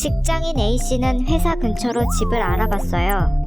직장인 A씨는 회사 근처로 집을 알아봤어요.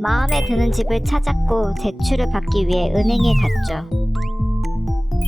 마음에 드는 집을 찾았고 대출을 받기 위해 은행에 갔죠.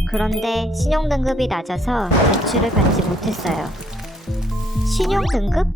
그런데 신용등급이 낮아서 대출을 받지 못했어요. 신용등급?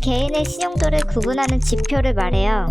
개인의 신용도를 구분하는 지표를 말해요.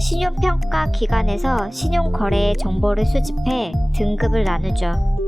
신용평가 기관에서 신용거래의 정보를 수집해 등급을 나누죠.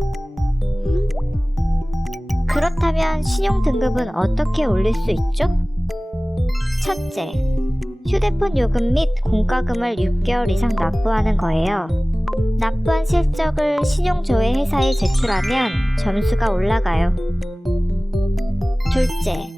그렇다면 신용 등급은 어떻게 올릴 수 있죠? 첫째, 휴대폰 요금 및 공과금을 6개월 이상 납부하는 거예요. 납부한 실적을 신용조회 회사에 제출하면 점수가 올라가요. 둘째,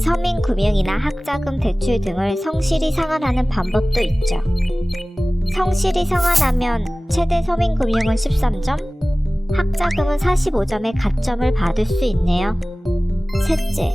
서민 금융이나 학자금 대출 등을 성실히 상환하는 방법도 있죠. 성실히 상환하면 최대 서민 금융은 13점, 학자금은 45점의 가점을 받을 수 있네요. 셋째,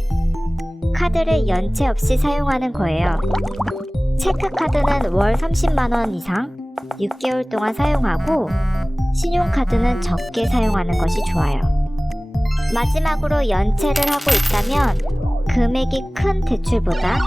카드를 연체 없이 사용하는 거예요. 체크카드는 월 30만원 이상 6개월 동안 사용하고 신용카드는 적게 사용하는 것이 좋아요. 마지막으로 연체를 하고 있다면 금액이 큰 대출보다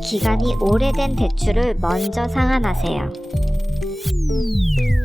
기간이 오래된 대출을 먼저 상환하세요.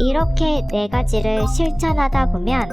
이렇게 네 가지를 실천하다 보면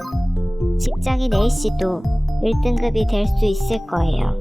직장인 A씨도 1등급이 될 수 있을 거예요.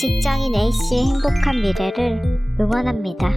직장인 A씨의 행복한 미래를 응원합니다.